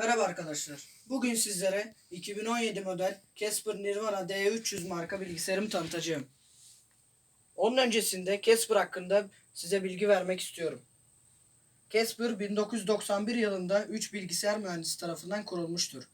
Merhaba arkadaşlar. Bugün sizlere 2017 model Casper Nirvana D300 marka bilgisayarımı tanıtacağım. Onun öncesinde Casper hakkında size bilgi vermek istiyorum. Casper 1991 yılında 3 bilgisayar mühendisi tarafından kurulmuştur.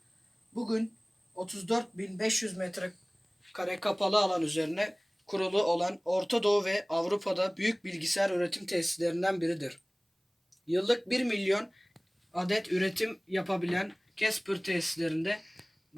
Bugün 34.500 metrekare kapalı alan üzerine kurulu olan Orta Doğu ve Avrupa'da büyük bilgisayar üretim tesislerinden biridir. Yıllık 1 milyon adet üretim yapabilen Casper tesislerinde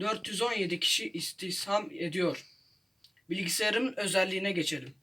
417 kişi istihdam ediyor. Bilgisayarın özelliğine geçelim.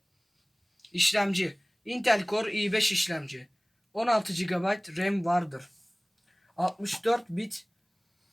İşlemci Intel Core i5 işlemci. 16 GB RAM vardır. 64 bit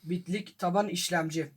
bitlik taban işlemci.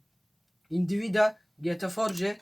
Nvidia GeForce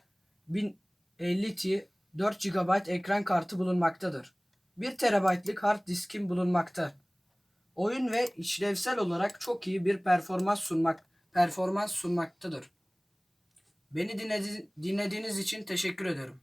1050 Ti 4 GB ekran kartı bulunmaktadır. 1 TB'lık hard diskim bulunmakta oyun ve işlevsel olarak çok iyi bir performans sunmak performans sunmaktadır. Beni dinledi- dinlediğiniz için teşekkür ederim.